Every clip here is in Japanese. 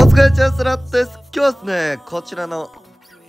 お疲れちゃんスラットです。今日はですねこちらの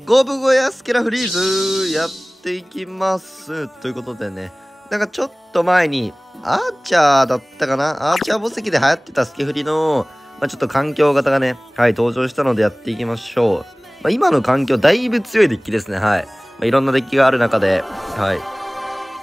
ゴブゴヤスケラフリーズやっていきます。ということでねなんかちょっと前にアーチャーだったかな？アーチャー墓石で流行ってたスケフリの、まあ、ちょっと環境型がねはい登場したのでやっていきましょう、まあ、今の環境だいぶ強いデッキですね。はい、まあ、いろんなデッキがある中ではい。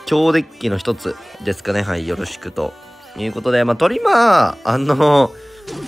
強デッキの一つですかね。はいよろしくと。いうことでまあトリマーあの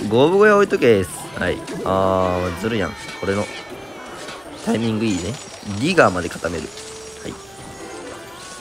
ゴブゴヤ置いとけ。はい。あー、ずるやん。これの、タイミングいいね。ギガまで固める。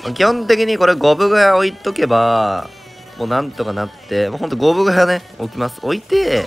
はい。基本的にこれゴブゴヤ置いとけば、もうなんとかなって、もうほんとゴブゴヤね、置きます。置いて、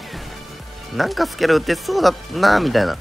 なんかスケル打てそうだな、みたいな。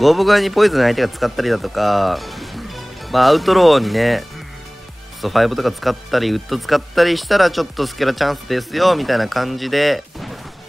ゴブゴヤにポイズン相手が使ったりだとか、まあアウトローにね、そう、5とか使ったり、ウッド使ったりしたら、ちょっとスケラチャンスですよ、みたいな感じで、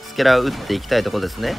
スケラ打っていきたいとこですね。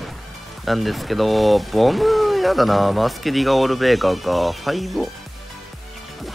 なんですけど、ボムやだな。マスケディガオールブレーカーか。ファイボ。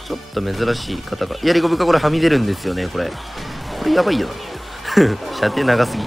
ちょっと珍しい方が。やりゴブかこれはみ出るんですよね、これ。これやばいよな。射程長すぎ。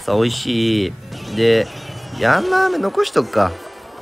さあ、美味しい。で、ヤンナーメ残しとくか。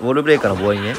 ウォールブレーカーの防衛ね。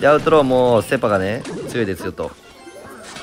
で、アウトローもセパがね、強いですよと。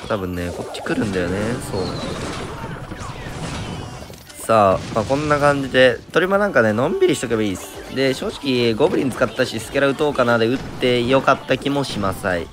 多分ね、こっち来るんだよね。そう。さあ、まあ、こんな感じで、トリマなんかね、のんびりしとけばいいです。で、正直、ゴブリン使ったし、スケラ打とうかなで打ってよかった気もします。はい。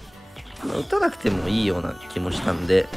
打たなくてもいいような気もしたんで、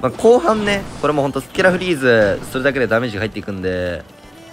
まあ、後半ね、これもほんとスケラフリーズするだけでダメージが入っていくんで、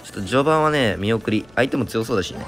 ちょっと序盤はね、見送り。相手も強そうだしね。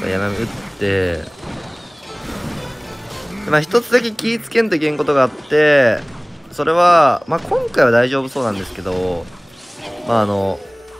さあ、柳打って、まあ、一つだけ気ぃつけんといけんことがあって、それは、まあ、今回は大丈夫そうなんですけど、まあ、あの、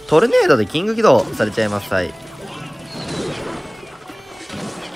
トルネードでキング起動されちゃいます。はい。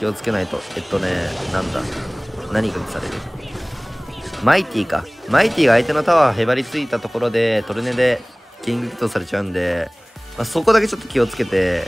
気をつけないと。えっとね、なんだ。何がされる？マイティか。マイティが相手のタワーへばりついたところで、トルネでキング起動されちゃうんで、まあ、そこだけちょっと気をつけて、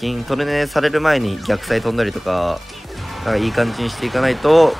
キントルネされる前に逆サイ飛んだりとか、なんかいい感じにしていかないと、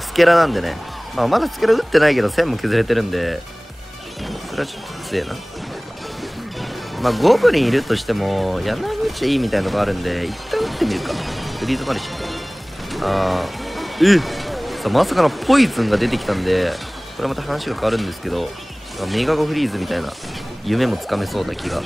スケラなんでね、まあ、まだ力打ってないけど線も削れてるんでそれはちょっと強いなまあゴブリンいるとしても柳口いいみたいなのがあるんで一旦打ってみるか。フリーズマルシああえさあまさかのポイズンが出てきたんでこれまた話が変わるんですけどメガゴフリーズみたいな夢もつかめそうな気が。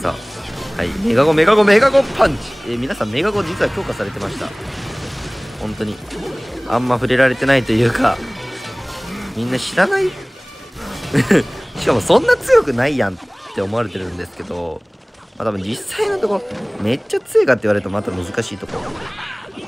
さあはい。メガゴメガゴメガゴパンチ。えー、皆さんメガゴ実は強化されてました。本当に。あんま触れられてないというか。みんな知らない？しかもそんな強くないやんって思われてるんですけどまあ多分実際のところめっちゃ強いかって言われるとまた難しいところ。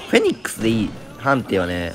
フェニックスでいい判定はね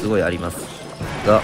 すごいありますが。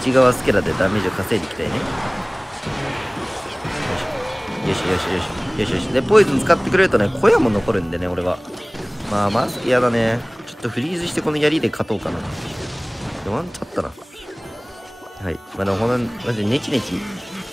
内側スケラでダメージを稼いでいきたいね。よしよしよしよしよしでポイズン使ってくれるとね小屋も残るんでね俺は。まあまず嫌だね。ちょっとフリーズしてこの槍で勝とうかな。ワンチャったな。はい。まあでもほんとマジでネチネチ。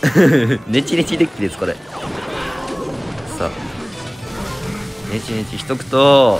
ネチネチデッキですこれ。さあ。ネチネチしとくと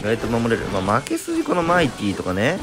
意外と守れる。まあ負け筋このマイティとかね。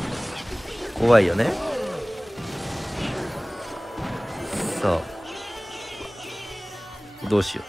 怖いよね。さあ。どうしよ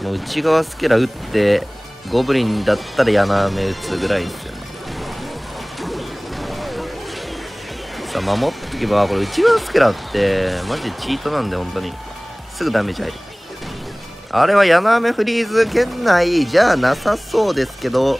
う。もう内側スケラ打ってゴブリンだったら柳目打つぐらいですよね。さ守っておけばこれ内側スケラってマジでチートなんで本当にすぐダメージ入るあれは柳目フリーズ圏内じゃあなさそうですけど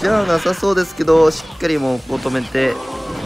じゃあなさそうですけどしっかりもうこう止めて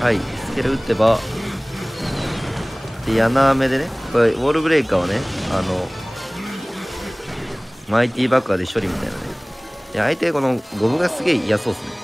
はいスケラ打ってばで柳目でねこれウォールブレーカーをねあのマイティーバッカーで処理みたいなね。いや、相手このゴブがすげえ嫌そうっすね。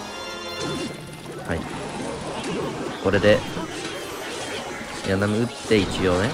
これで、柳打って一応ね。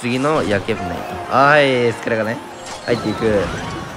次の焼け船はい、スクラがね、入っていく。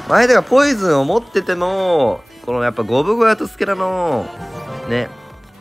相手がポイズンを持ってても、このやっぱゴブゴヤとスケラの、ね、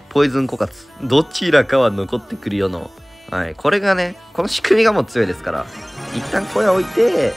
ポイズン枯渇。どちらかは残ってくるよの。はい。これがね、この仕組みがもう強いですから。一旦小屋置いて、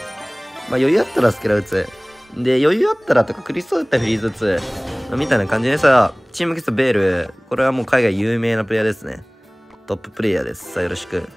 まあ余裕あったらスケラ打つ。で、余裕あったらとかクリスト打ったらフリーズ打つ。みたいな感じでさ、チームキストベール、これはもう海外有名なプレイヤーですね。トッププレイヤーです。さあよろしく。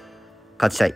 勝ちたい。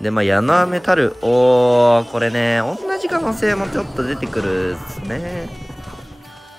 でまあ矢の雨たる。おーこれね同じ可能性もちょっと出てくるっすね。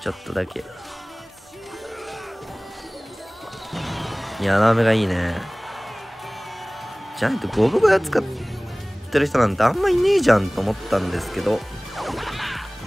ちょっとだけ。矢の雨がいいね。ジャイアントゴブ小屋使ってる人なんてあんまいねえじゃんと思ったんですけど。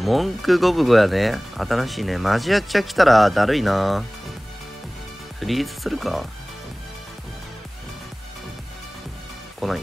文句ゴブ小屋ね。新しいね。マジアチャ来たらだるいな。フリーズするか。来ない。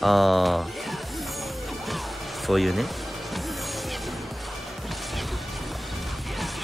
ああそういうね。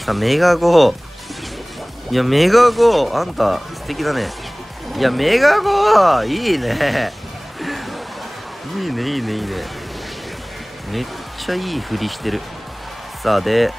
さあメガゴいやメガゴあんた素敵だね。いやメガゴいいね。いいねいいねいいね。めっちゃいいふりしてる。さあで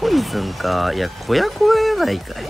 ポイズンか。いや小屋小屋やないかい。い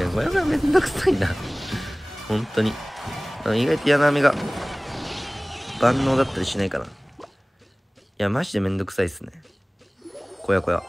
や小屋がめんどくさいな。本当に。意外と柳雨が万能だったりしないかないやマジでめんどくさいっすね。小屋小屋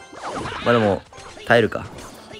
まあでも耐えるか。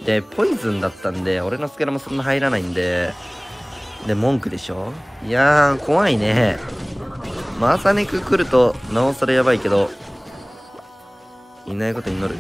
でポイズンだったんで俺のスケラもそんな入らないんで。で文句でしょ？いやー怖いね。マサネク来るとなおさらやばいけどいないことに乗る。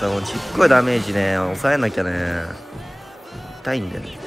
さあもうちっこいダメージね。抑えなきゃね。痛いんだよね。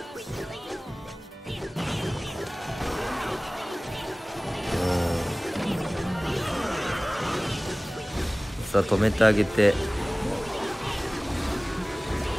さあ止めてあげて。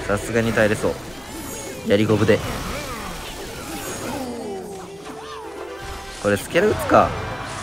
さすがに耐えれそう。やりゴブで。これスケル打つか。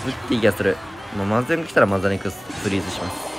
打っていい気がする。もうマゼンが来たらマザネクフリーズします。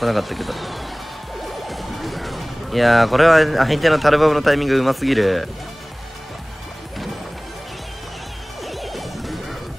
来なかったけど。いやこれは相手のタルバブのタイミングうますぎる。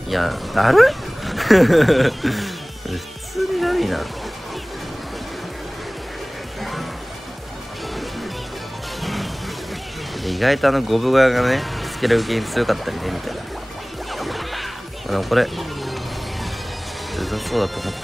いやだる 意外とあのゴブ小屋がねスケル受けに強かったりねみたいな、あ、でもこれうざそうだと思った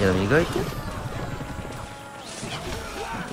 いやでも意外と？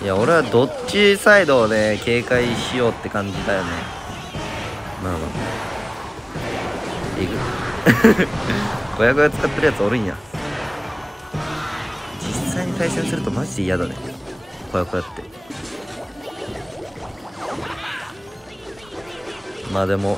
いや俺はどっちサイドをね警戒しようって感じだよね。まあまあ。えぐ500円使ってるやつおるんや。対戦するとマジで嫌だね。こうやって。まあでも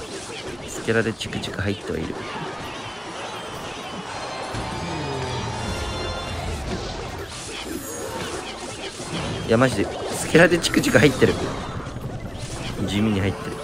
スケラでチクチク入ってはいる。いやマジでスケラでチクチク入ってる。地味に入ってる。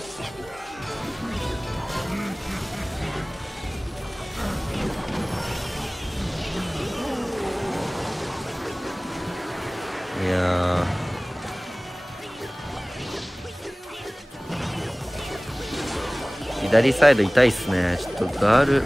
左サイド痛いっすね。ちょっとガール。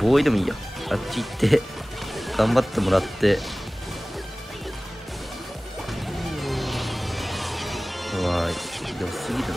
ボーイでもいいや。あっち行って頑張ってもらって。うわ良すぎる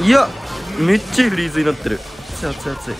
ないやめっちゃいいフリーズになってる。熱い熱い熱い。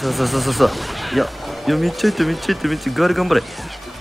そうそうそうそうそう。いやいやめっちゃ痛いめっちゃ痛いめっちゃガール頑張れ。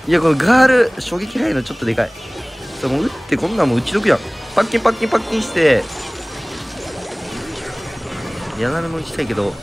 いやこのガール衝撃速いのちょっとでかい。そもう打ってこんなんもう打ち得やん。パッキンパッキンパッキンして。やなめも打ちたいけど。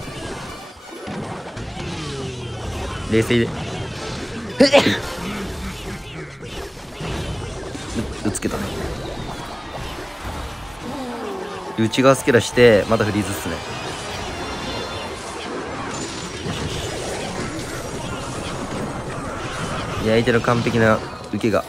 冷静で。う打つけどね。内側スケラしてまたフリーズっすね。相手の完璧な受けが。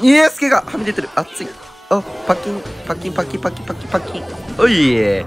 いやスケが。はみ出てる。熱い。あパキン。パキンパキンパキンパキンパキン。おいえ。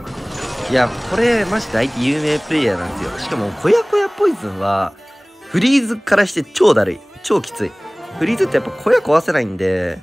いやこれマジで相手有名プレイヤーなんですよ。しかもコヤコヤポイズンはフリーズからして超だるい。超きつい。フリーズってやっぱ小屋壊せないんで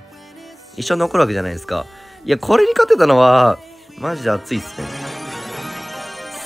一生残るわけじゃないですか。いやこれに勝てたのはマジで熱いっすね。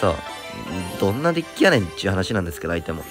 さあどんなデッキやねんっていう話なんですけど相手も。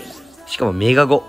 しかもメガゴ。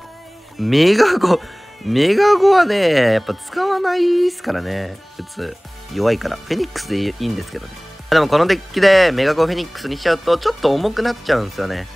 メガゴメガゴはねやっぱ使わないっすからね。普通弱いから。フェニックスでいいんですけどね。でもこのデッキでメガゴフェニックスにしちゃうとちょっと重くなっちゃうんですよね。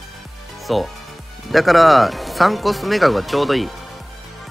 そう。だから3コスメガゴがちょうどいい。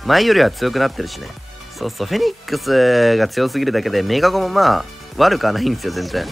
前よりは強くなってるしね。そうそう。フェニックスが強すぎるだけでメガゴもまあ悪くはないんですよ全然。フ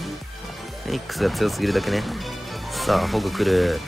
ェニックスが強すぎるだけね。さあホグ来る。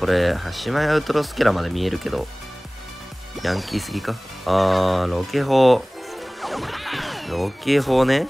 これ端前アウトロスケラまで見えるけどヤンキーすぎか？あーロケ砲ロケ砲ね。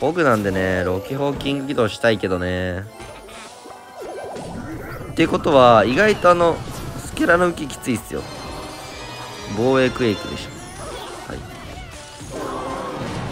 ホグなんでねロケ砲キング起動したいけどね。っていうことは意外とあのスケラの浮ききついっすよ。防衛クエイクでしょ。はい。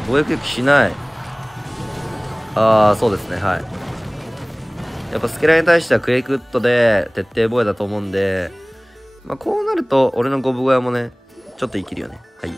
防衛クエイクしない。ああそうですねはい。やっぱスケラに対してはクエイクウッドで徹底防衛だと思うんでまあこうなると俺のゴブ小屋もねちょっと生きるよね。はい。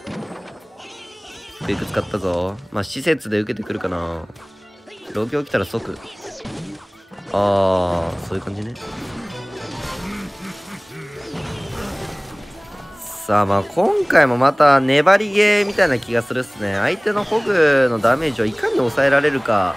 クエイク使ったぞ。まあ施設で受けてくるかな。老境来たら即。ああそういう感じね。さあまあ今回もまた粘りゲーみたいな気がするっすね。相手のホグのダメージをいかに抑えられるか。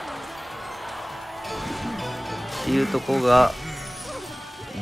ていうとこが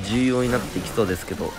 重要になってきそうですけど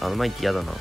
あのマイティ嫌だな。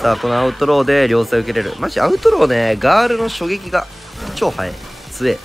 さあこのアウトローで両サ受けれる。マジアウトローねガールの初撃が超速い。強え。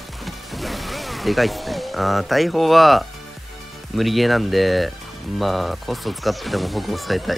でかいっすね。ああ大砲は無理ゲーなんでまあコスト使ってでもホグを抑えたい。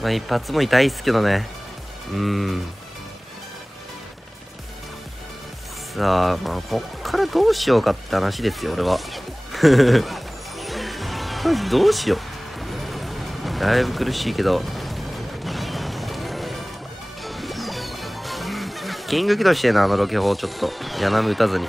まあ一発も痛いっすけどね。うん。さあまあこっからどうしようかって話ですよ俺は。どうしよう。だいぶ苦しいけど。キング起動してなあのロケ砲ちょっと。ヤナム打たずに。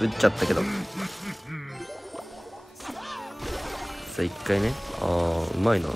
打っちゃったけど。さあ一回ね。ああうまいな。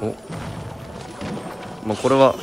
お。まあこれは。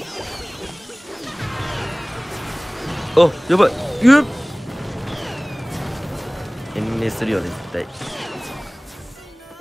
あやばい。うっ。延命するよね絶対。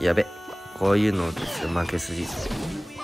やべ。こういうのですよ。負け筋。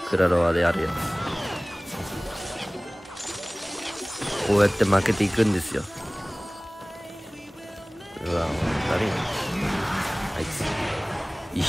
クラロワであるやつ。こうやって負けていくんですよ。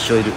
生いる。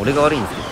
俺が悪いんですけど。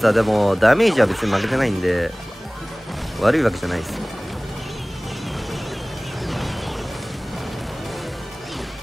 さあでもダメージは別に負けてないんで悪いわけじゃないです。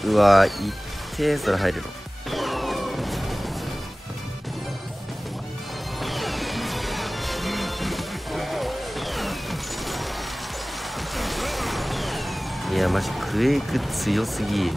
うわ一定それ入るのいやマジクエイク強すぎ。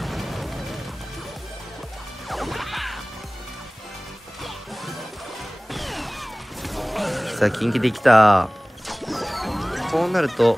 さあ近畿できた。こうなると。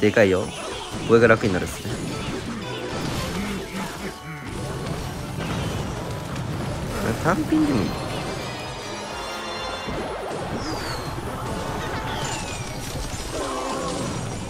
でかいよ。これが楽になるっすね。単品でもいい。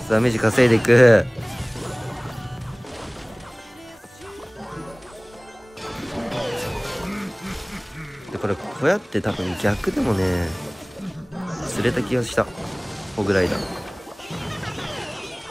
ダメージ稼いでいく。でこれこうやって多分逆でもね釣れた気がした。ホグライダ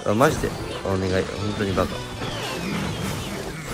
ーあマジで。お願い。本当にバカ。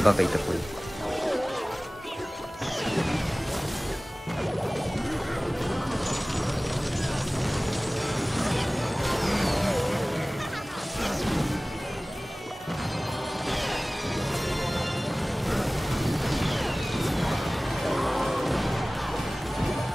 バカいたこい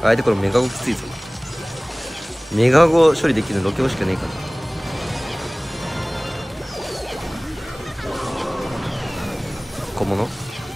相手これメガゴきついぞ。メガゴ処理できるのロケオしかねえから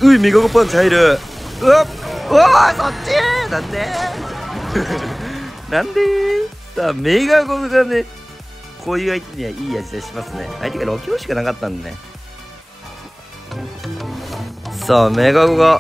ういメガゴパンチ入るうわうわそっち？なんで？なんで？さあメガゴがねこういう相手にはいい味でしますね。相手が6強しかなかったんでね。さあメガゴが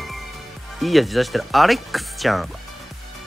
いい味出してるアレックスちゃん、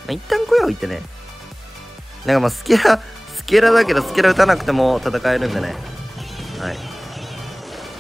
まあ、一旦声を置いてね。なんかまあスケラスケラだけどスケラ打たなくても戦えるんでね。はい。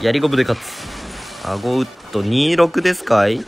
やりゴブで勝つ。アゴウッド26ですかい？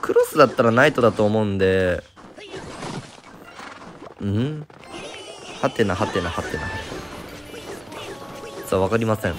クロスだったらナイトだと思うんで。うん？はてなはてなはてな。さあ分かりません。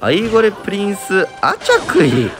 アイゴレプリンスアチャクイ。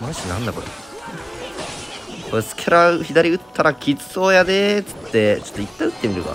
マジなんだこれ。これスキャラ左打ったらきつそうやでーっつってちょっと一旦打ってみるか。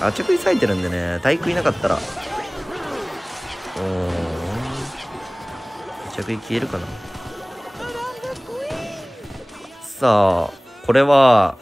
アチャクイ咲いてるんでね体育いなかったら。おー。アチャクイ消えるかな。さあこれは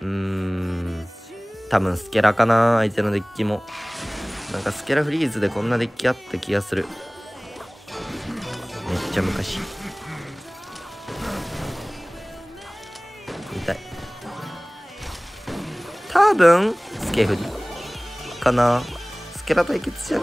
うーん多分スケラかな相手のデッキも。なんかスケラフリーズでこんなデッキあった気がする。めっちゃ昔。多分スケフリ。かな。スケラ対決じゃん。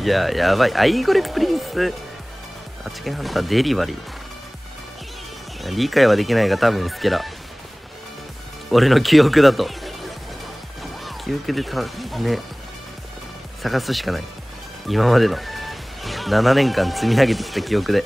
いややばい。アイゴレプリンス。あチキンハンターデリバリー。理解はできないが多分スケラ。俺の記憶だと。記憶でたね探すしかない。今までの。7年間積み上げてきた記憶で。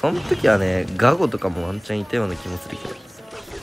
その時はねガゴとかもワンチャンいたような気もするけど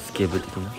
スケーブ的な。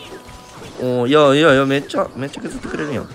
おおいやいやいやめっちゃめっちゃ削ってくれるやん。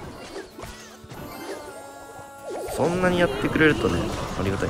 そんなにやってくれるとねありがたい。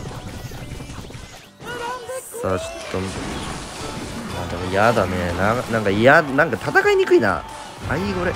さあちょっとまあでも嫌だね。ななんか嫌なんか戦いにくいな。あいこれ。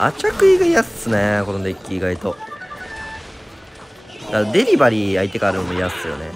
アチャクイが嫌っすねこのデッキ意外と。だデリバリー相手からも嫌っすよね。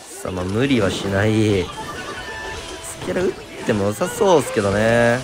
さあまあ無理はしない。スキャラ打っても良さそうっすけどね。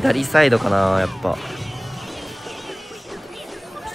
左サイドかなやっぱ。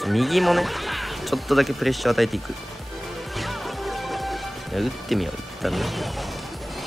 右もねちょっとだけプレッシャー与えていく。いや打ってみよう一旦ね。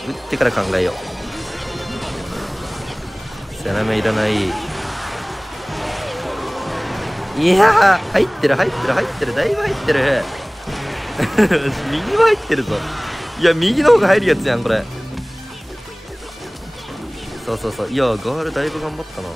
打ってから考えよう。背中いらない。いや入ってる入ってる入ってる。だいぶ入ってる。右も入ってるぞ。いや右の方が入るやつやんこれ。そうそうそう。いやガールだいぶ頑張ったな。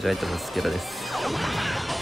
じゃあアイテムスケラです。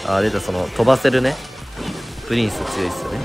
あー出たその飛ばせるね。プリンス強いっすよね。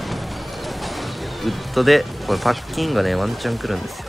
ウッドでこれパッキンがねワンチャン来るんですよ。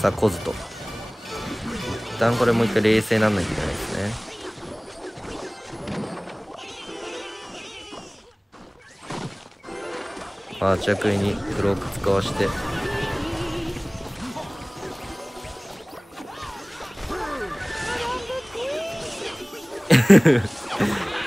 さあコズと。一旦これもう一回冷静になんないといけないですね。アーチャークイにフローク使わして。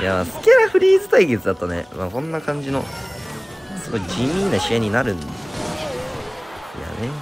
いやスケラフリーズ対決だとね、まあ、こんな感じのすごい地味な試合になるんいやね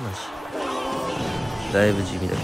マジだいぶ地味だよ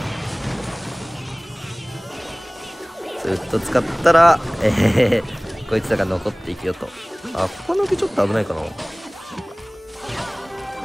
ずっと使ったらえー、こいつらが残っていくよと。あここのけちょっと危ないかな。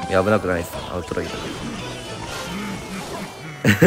いや危なくないですアウトライ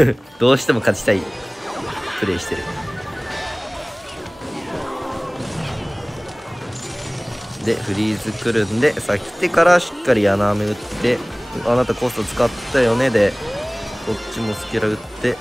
ド どうしても勝ちたいプレイしてる。でフリーズ来るんでさあ来てからしっかり穴雨打ってあなたコスト使ったよねでこっちもスキラ打って。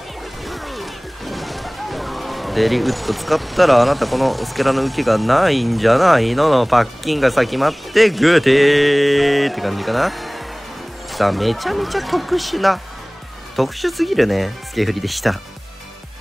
デリウッド使ったらあなたこのスケラの受けがないんじゃないの？のパッキンが先待ってグーテーって感じかな。さあめちゃめちゃ特殊な特殊すぎるねスケフリでした。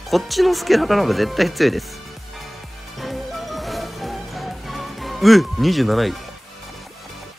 こっちのスケラの方が絶対強いです。う27位。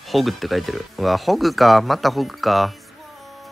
ホグって書いてる。うわホグか。またホグか。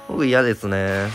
ホグ嫌ですね。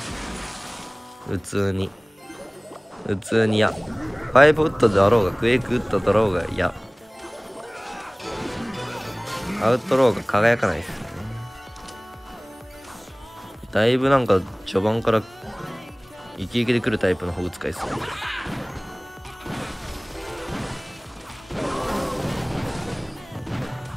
普通に。普通に嫌。ファイブウッドだろうがクエイクウッドだろうが嫌。アウトローが輝かないですね。だいぶなんか序盤からイケイケで来るタイプのホグ使いですね。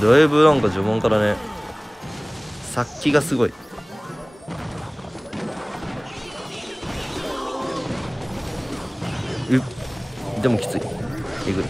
だいぶなんか序盤からね殺気がすごい。でもきつい。えぐい。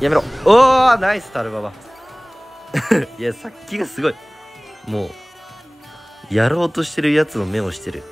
やめろ。おおナイスタルババ。いや殺気がすごい。もうやろうとしてるやつの目をしてる。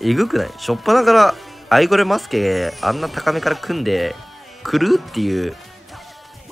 えぐくない？しょっぱなからアイゴレマスケあんな高めから組んで来るっていう。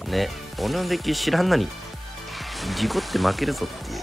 ね。俺のデッキ知らんのに事故って負けるぞっていう。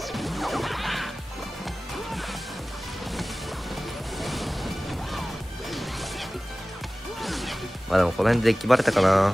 まあでもこの辺でデッキバレたかな。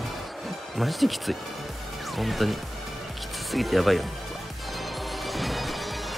マジできつい。本当に。きつすぎてやばいよ。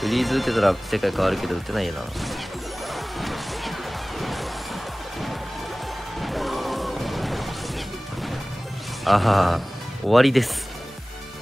フリーズ打てたら世界変わるけど打てないよな。ああ終わりです。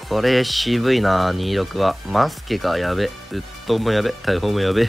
これ渋いな26は。マスケがやべ。ウッドもやべ。大砲もやべ。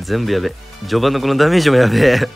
全部やべ。序盤のこのダメージもやべ。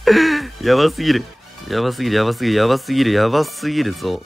やばすぎる。やばすぎる。やばすぎる。やばすぎる。やばすぎるぞ。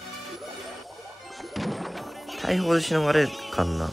大砲でしのがれるかな。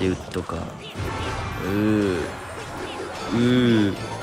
でウッドか。うー。うー。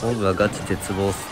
僕がガチ絶望っす。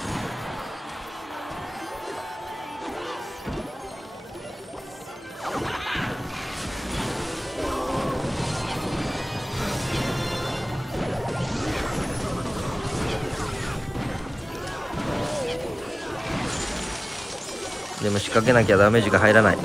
でも仕掛けなきゃダメージが入らない。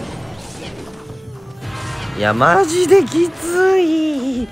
いやマジできつい。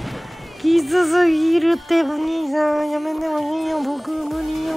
きつすぎるってお兄さんやめてもいいよ僕無理よ。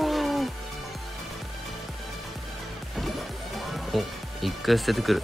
お一回捨ててくる。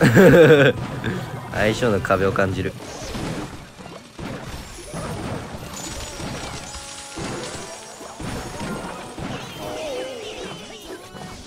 相性の壁を感じる。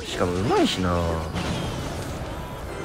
しかもうまいしな。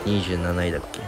27位だっけ。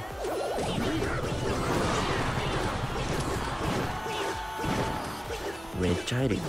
めっちゃ入るよ。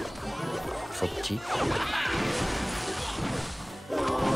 そっち。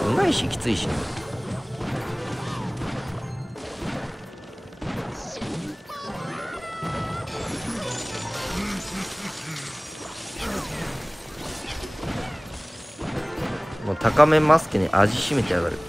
うまいしきついしね高めマスケに味しめてやがる。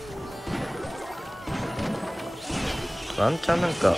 ワンチャンなんか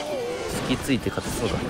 突きついて勝てそうだね。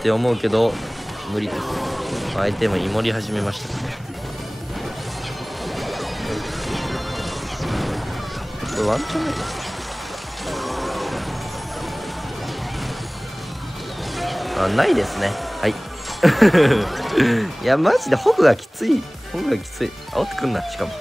って思うけど無理です相手もイモり始めました。これワンチャンないかあないですね。はい。いやマジでホグがきつい。ホグがきつい。煽ってくんなしかも。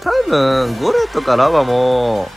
多分ゴレとかラバも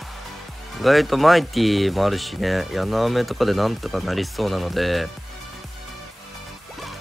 意外とマイティもあるしね。柳雨とかでなんとかなりそうなので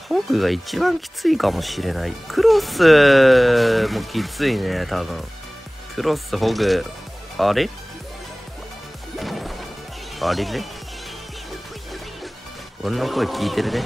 ホグが一番きついかもしれない。クロスもきついね多分。クロスホグあれ？あれね俺の声聞いてるね。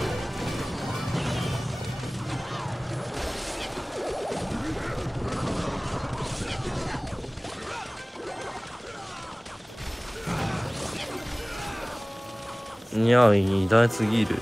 いや偉大すぎる。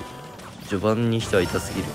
序盤にしては痛すぎる。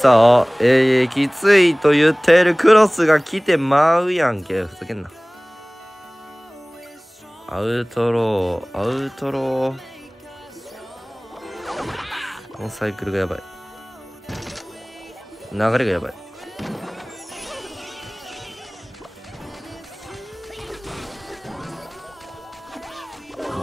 さあえー、きついと言っているクロスが来てまうやんけ。ふざけんな。アウトローアウトロー。このサイクルがやばい。流れがやばい。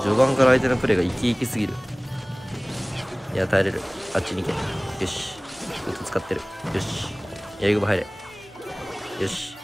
序盤から相手のプレーが生き生きすぎる。いや耐えれる。あっちに行け。よし。ウッド使ってる。よし。やりごば入れ。よし。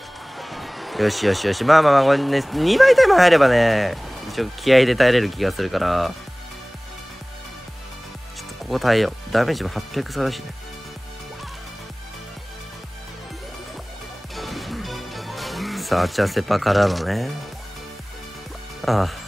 よしよしよし。まあまあまあこれね2倍タイム入ればね一応気合で耐えれる気がするからちょっとここ耐えよう。ダメージも800差だしね。さあチャセパからのね。ああ。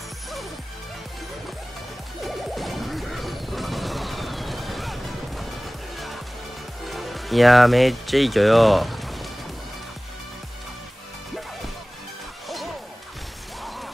いやーめっちゃいい許容。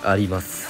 あります。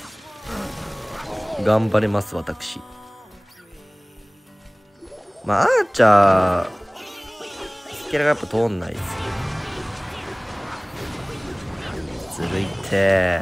頑張れます私。まあアーチャースケラがやっぱ通んないですずるいて。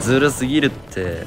ずるすぎるって。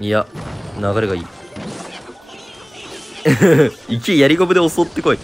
いや流れがいい。一気やりゴムで襲ってこい。で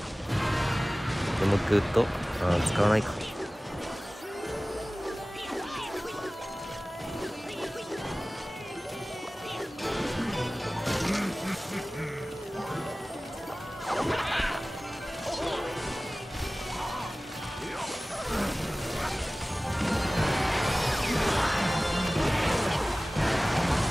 もグッとあ使わないか。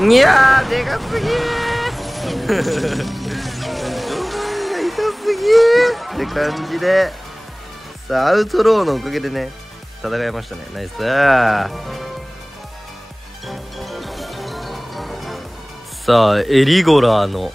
いやーでかすぎー。序盤が痛すぎー。って感じでさあアウトローのおかげでね戦いましたね。ナイス。さあエリゴラーの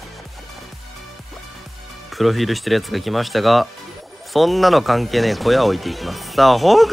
プロフィールしてるやつが来ましたがそんなの関係ねえ。小屋置いていきます。さあホグー!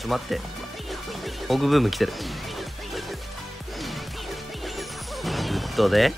ちょ待って。ホグブーム来てる。トで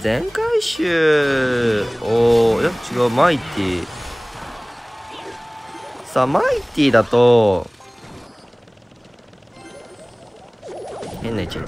全回収おおいや違うマイティさあマイティだと変な位置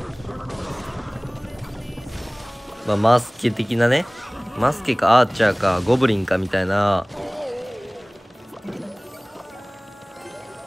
まあマスケ的なね。マスケかアーチャーかゴブリンかみたいな。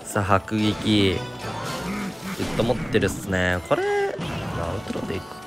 さあ迫撃。ずっと持ってるっすね。これアウトロでいく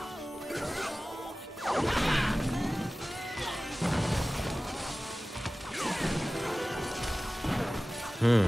うん。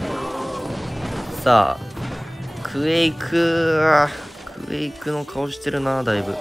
さあクエイククエイクの顔してるなだいぶ。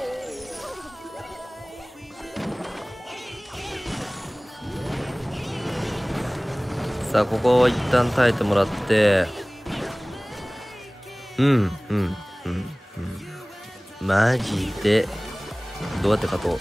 さあここを一旦耐えてもらって。うんうんうんうん。マジで。どうやって勝とう。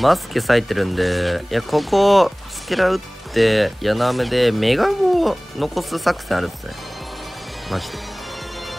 マスケ咲いてるんでいやここスケラ打って柳雨でメガゴ残す作戦あるっすね。マジで。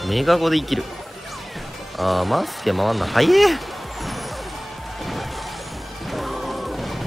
メガゴで生きる。あーマスケ回んな。早え。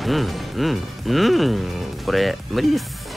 うんうんうん。これ無理です。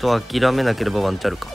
と諦めなければワンチャンあるか。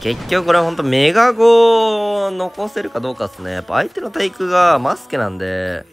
結局これは本当メガゴを残せるかどうかっすね。やっぱ相手の体育がマスケなんで。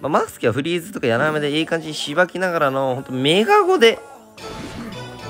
まあ、マスケはフリーズとか柳雨でいい感じにしばきながらの本当メガゴで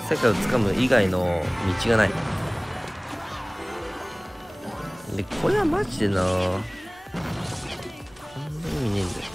世界をつかむ以外の道がない。でこれはマジでなそんな意味ねえんだよ。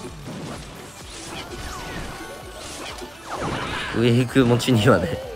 上行く持ちにはね。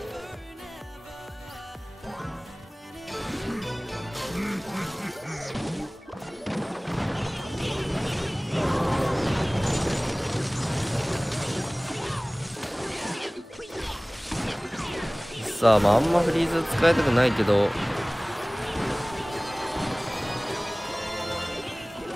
さ、まあ、あんまフリーズ使いたくないけど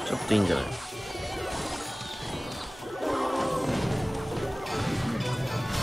ちょっといいんじゃない？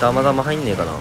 ダマダマ入んねえかな。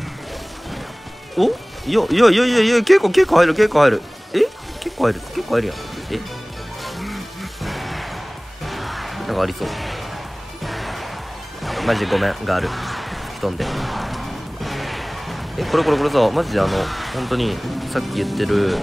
お？いやいやいやいやいや結構結構入る結構入る。え？結構入る結構入るやん。え？なんかありそう。マジごめんがある吹き飛んで。えこれこれこれさマジであの本当にさっき言ってる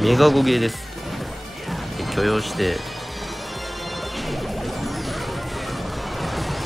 メガゴゲーです。許容して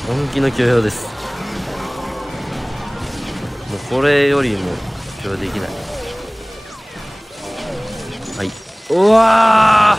本気の許容です。もうこれよりも許容できない。はい。うわ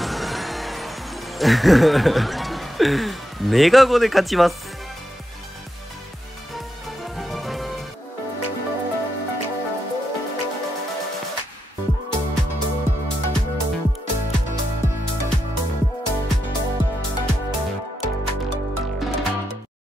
メガゴで勝ちます。